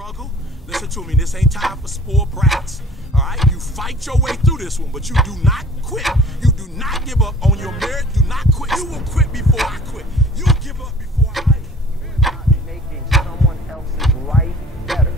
struggle. Listen to me, this ain't time for spoiled brats. All right, you fight your way through this one, but you do not quit. You do not give up on your merit. Do not quit. You will quit before I quit. You'll give up before I. You're not making someone else's life better,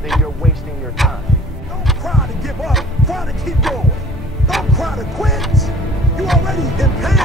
then you're wasting your time. Don't cry to give up. Cry to keep going. Don't cry to quit. You already in pain.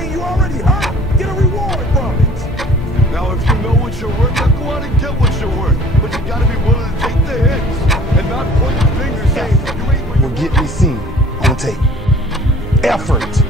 Effort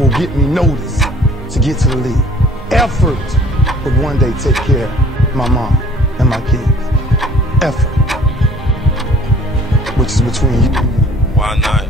will get me noticed to get to the league. Effort will one day take care of my mom and my kids. Effort, which is between you and me. Why not?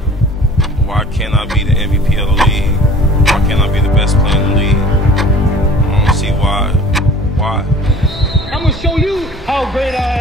Why can't I be the MVP of the league? Why can't I be the best player in the league? I don't see why. Why? I'm gonna show you how great I am.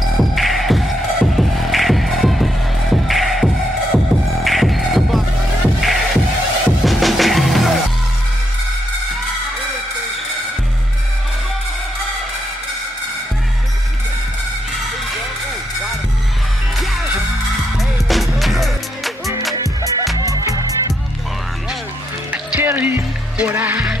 What I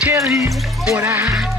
tell you what I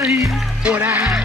Paris, por aí.